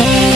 Hey.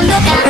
報私の